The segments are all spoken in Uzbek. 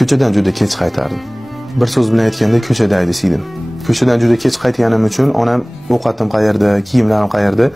ko'chadan juda kech qaytardim. Bir so'z bilan aytganda ko'chada desiydim ko'chadan juda kech qaytganim uchun onam ovqatim qayerda kiyimlarim qayerda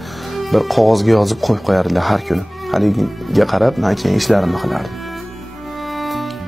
bir qog'ozga yozib qo'yib qo'yardilar har kuni. Haligiga qarab man keyin ishlarimni qilardim.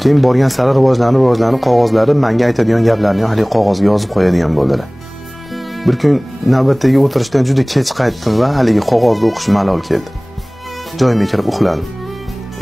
Keyin borgan sari rivojlanib rivojlanib qog'ozlari manga aytadigan gaplarni ham haligi qog'ozga yozib qo'yadigan bo'ldilar. Bir kun navbatdagi o'tirishdan juda kech qaytdim va haligi qog'ozni o'qish malol keldi. Joyimga kirib uxladim.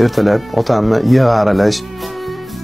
Ertalab otamni yig'i aralash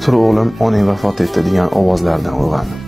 tur o'g'lim onang vafot etdi degan ovozlardan uyg'ondim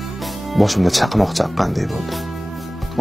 boshimda chaqmoq chaqqandek bo'ldi.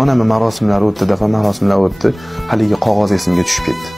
Onamni marosimlari o'tdi dafn marosimlari o'tdi haligi qog'oz esimga tushib ketdi.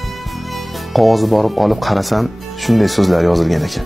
Qog'ozni borib olib qarasam shunday so'zlar yozilgan ekan.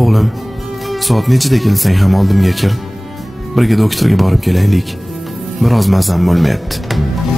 O'g'lim soat nechida kelsang ham oldimga kir. Birga doktorga borib kelaylik. Biroz mazam bo'lmayapti.